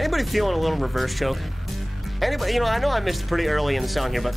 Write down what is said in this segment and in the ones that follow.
Anybody feeling a little reverse choke? Anybody, you know, I know I missed pretty early in the song here, but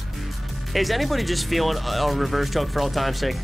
is anybody just feeling a, a reverse choke for all time's sake?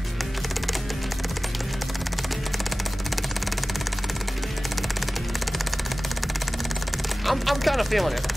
I'm, I'm kind of feeling it.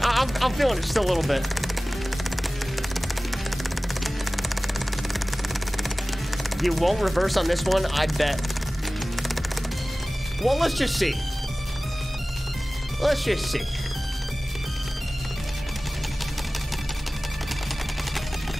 I, I'm, I'm feeling it just a little bit. You won't reverse on this one, I bet. Well, let's just see. Let's just see.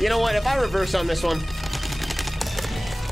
You know what? If I reverse on this one,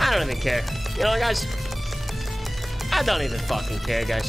I don't even care. You know, guys, I don't even fucking care, guys.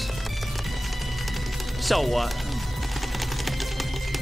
So what?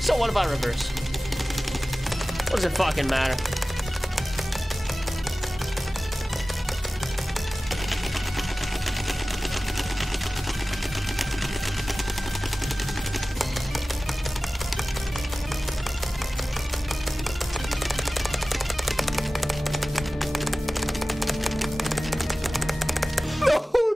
So what if I reverse? What does it fucking matter?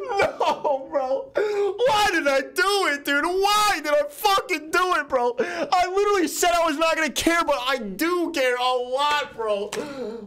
No, bro. Why did I do it, dude? Why did I fucking do it, bro? I literally said I was not gonna care, but I do care a lot, bro.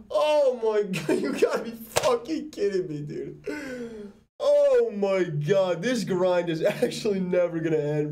Oh my god, you gotta be fucking kidding me, dude. Oh my god, this grind is actually never gonna end.